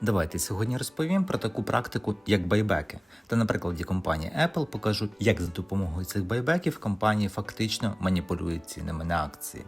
Давайте сьогодні розповім про таку практику, як байбеки. Та на прикладі компанії Apple покажу, як за допомогою цих байбеків компанії фактично маніпулюють цінами на акції.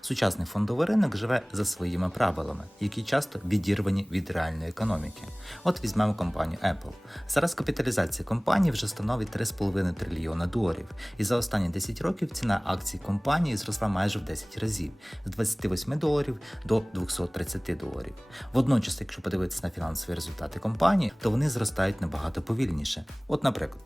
Сучасний фондовий ринок живе за своїми правилами, які часто відірвані від реальної економіки. От візьмемо компанію Apple. Зараз капіталізація компанії вже становить 3,5 трильйона доларів, і за останні 10 років ціна акцій компанії зросла майже в 10 разів з 28 доларів до 230 доларів. Водночас, якщо подивитися на фінансові результати компанії, то вони зростають набагато повільніше. От, наприклад,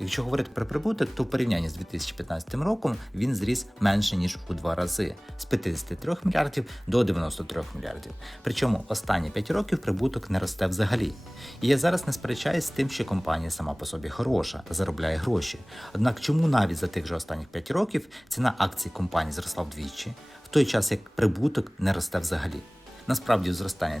якщо говорити про прибуток, то в порівнянні з 2015 роком він зріс менше ніж у два рази з 53 мільярдів до 93 мільярдів. Причому останні 5 років прибуток не росте взагалі. І я зараз не сперечаюсь з тим, що компанія сама по собі хороша та заробляє гроші. Однак чому навіть за тих же останніх 5 років ціна акцій компанії зросла вдвічі, в той час як прибуток не росте взагалі? Насправді зростання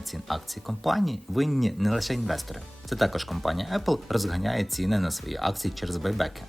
цін акцій компанії винні не лише інвестори. Це також компанія Apple розганяє ціни на свої акції через байбеки.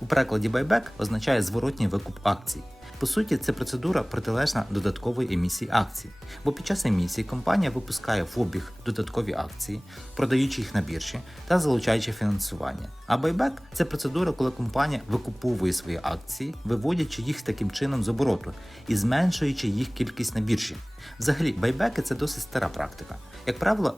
У перекладі байбек означає зворотній викуп акцій. По суті, це процедура протилежна додаткової емісії акцій, бо під час емісії компанія випускає в обіг додаткові акції, продаючи їх на біржі та залучаючи фінансування. А байбек це процедура, коли компанія викуповує свої акції, виводячи їх таким чином з обороту і зменшуючи їх кількість на біржі. Взагалі, байбеки це досить стара практика. Як правило,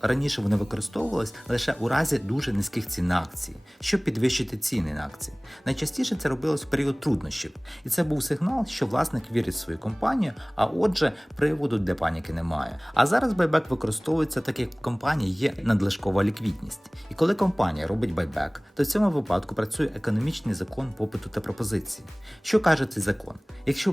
раніше вони використовувались лише у разі дуже низьких цін на акції, щоб підвищити ціни на акції. Найчастіше це робилось в період труднощів, і це був сигнал, що власник вірить в свою компанію, а отже, приводу для паніки немає. А зараз байбек використовується так, як в компанії є надлишкова ліквідність. І коли компанія робить байбек, то в цьому випадку працює економічний закон попиту та пропозиції. Що каже цей закон? Якщо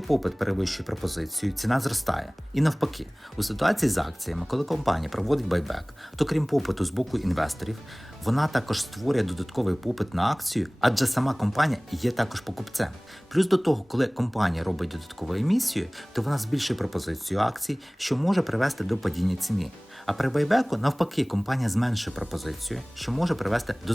попит перевищує пропозицію, ціна зростає. І навпаки, у ситуації з акціями, коли компанія проводить байбек, то крім попиту з боку інвесторів, вона також створює додатковий попит на акцію, адже сама компанія є також покупцем. Плюс до того, коли компанія робить додаткову емісію, то вона збільшує пропозицію акцій, що може привести до падіння ціни. А при байбеку, навпаки, компанія зменшує пропозицію, що може привести до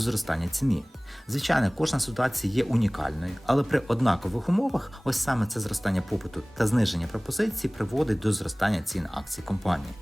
зростання ціни. Звичайно, кожна ситуація є унікальною, але при однакових умовах, ось саме це зростання попиту та зниження пропозиції приводить до зростання цін акцій компанії.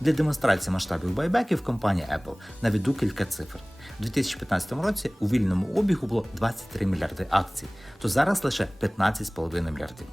Для демонстрації масштабів байбеків компанія Apple наведу кілька цифр. У 2015 році у вільному обігу було 23 мільярди акцій, то зараз лише 15,5 мільярдів.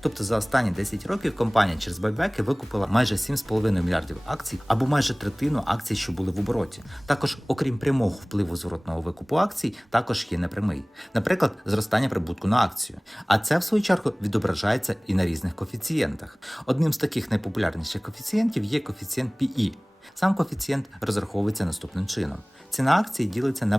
Тобто за останні 10 років компанія через байбеки викупила майже 7,5 мільярдів акцій або майже третину акцій, що були в обороті. Також, окрім прямого впливу зворотного викупу акцій, також є непрямий, наприклад, зростання прибутку на акцію. А це в свою чергу відображається і на різних коефіцієнтах. Одним з таких найпопулярніших коефіцієнтів є коефіцієнт PE. Сам коефіцієнт розраховується наступним чином: ціна акції ділиться на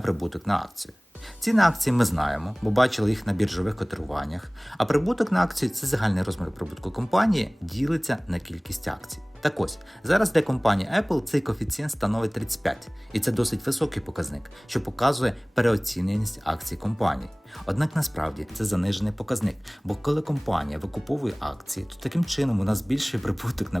прибуток на акцію. Ціни акцій ми знаємо, бо бачили їх на біржових котируваннях. А прибуток на акцію це загальний розмір прибутку компанії, ділиться на кількість акцій. Так ось, зараз для компанії Apple цей коефіцієнт становить 35, і це досить високий показник, що показує переоціненість акцій компанії. Однак насправді це занижений показник, бо коли компанія викуповує акції, то таким чином вона збільшує прибуток на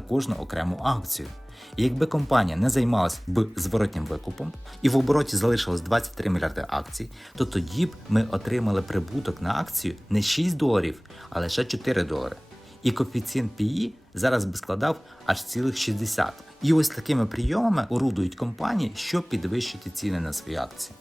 кожну окрему акцію. І якби компанія не займалась б зворотнім викупом і в обороті залишилось 23 мільярди акцій, то тоді б ми отримали прибуток на акцію не 6 доларів, а лише 4 долари. І коефіцієнт PE зараз би складав аж цілих 60. І ось такими прийомами орудують компанії, щоб підвищити ціни на свої акції.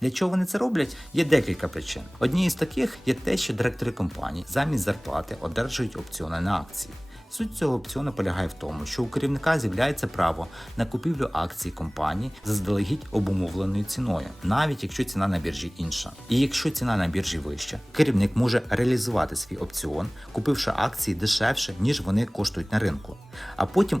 Для чого вони це роблять? Є декілька причин. Однією з таких є те, що директори компаній замість зарплати одержують опціони на акції. Суть цього опціону полягає в тому, що у керівника з'являється право на купівлю акцій компанії заздалегідь обумовленою ціною, навіть якщо ціна на біржі інша. І якщо ціна на біржі вища, керівник може реалізувати свій опціон, купивши акції дешевше, ніж вони коштують на ринку, а потім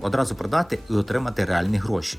одразу продати і отримати реальні гроші.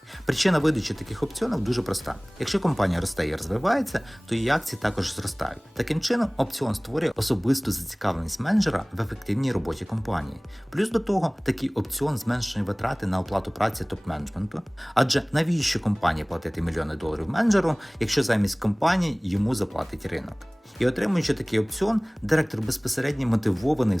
Причина видачі таких опціонів дуже проста. Якщо компанія росте і розвивається, то її акції також зростають. Таким чином, опціон створює особисту зацікавленість менеджера в ефективній роботі компанії. Плюс до того, такий опціон зменшує витрати на оплату праці топ-менеджменту. Адже навіщо компанії платити мільйони доларів менеджеру, якщо замість компанії йому заплатить ринок? І отримуючи такий опціон, директор безпосередньо мотивований в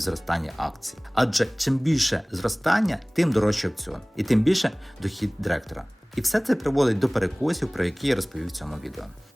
зростанні акцій. Адже чим більше зростання, тим дорожче опціон, і тим більше дохід директора. І все це приводить до перекосів, про які я розповів в цьому відео.